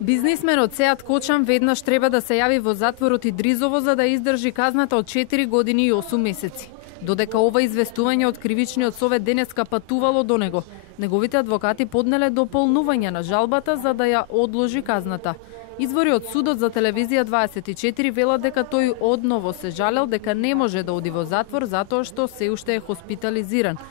Бизнисменот Сеат Кочан веднаш треба да се јави во затворот и Дризово за да издржи казната од 4 години и 8 месеци. Додека ова известување од кривичниот совет денеска патувало до него, неговите адвокати поднеле дополнување на жалбата за да ја одложи казната. Извори од судот за телевизија 24 велат дека тој одново се жалел дека не може да оди во затвор затоа што се уште е хоспитализиран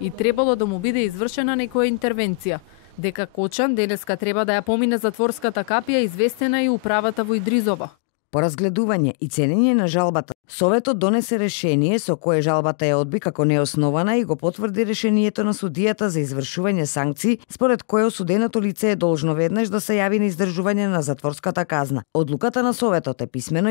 и требало да му биде извршена некоја интервенција. Дека Кочан денеска треба да ја помине затворската капија известена и управата во Идризово. По разгледување и ценење на жалбата, Советот донесе решение со кое жалбата ја одби како неоснована и го потврди решението на судијата за извршување санкции, според кое осуденото лице е должно веднаш да се јави на издржување на затворската казна. Одлуката на Советот е писмено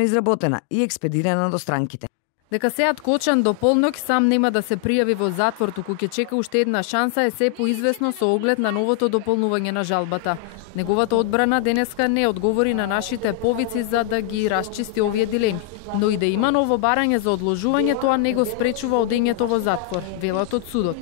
изработена и експедирана до странките. Дека Сеат Кочан до полнок сам нема да се пријави во затвор, туку ќе чека уште една шанса е се поизвестно со оглед на новото дополнување на жалбата. Неговата одбрана денеска не одговори на нашите повици за да ги расчисти овие дилеми. Но и да има ново барање за одложување, тоа не го спречува одењето во затвор, велат од судот.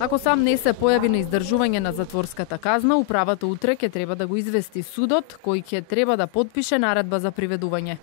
Ако сам не се појави на издржување на затворската казна, управата утре ќе треба да го извести судот, кој ќе треба да подпише наредба за приведување.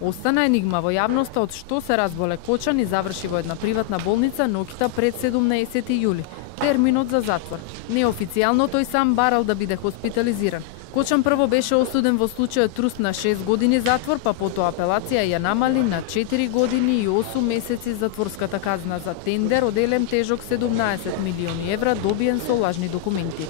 Остана енигма во јавноста од што се разболе Кочан и заврши во една приватна болница ноќта пред 17 јули, терминот за затвор. Неофицијално тој сам барал да биде хоспитализиран. Кочан прво беше осуден во случајот Труст на 6 години затвор, па потоа апелација ја намали на 4 години и 8 месеци затворската казна за тендер од елем тежок 17 милиони евра добиен со лажни документи.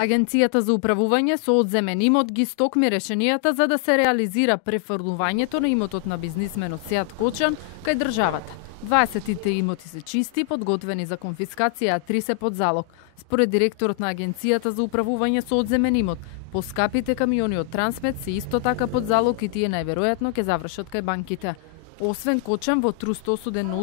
Агенцијата за управување со одземен имот ги стокми решенијата за да се реализира префрлувањето на имотот на бизнисменот Сеат Кочан кај државата. 20 имоти се чисти, подготвени за конфискација, а три се под залог. Според директорот на Агенцијата за управување со одземен имот, поскапите камиони од Трансмет се исто така под залог и тие најверојатно ќе завршат кај банките. Освен Кочан во Труст осуден на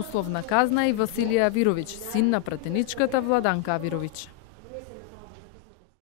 условна казна и Василија Авировиќ, син на пратеничката Владанка Авировиќ.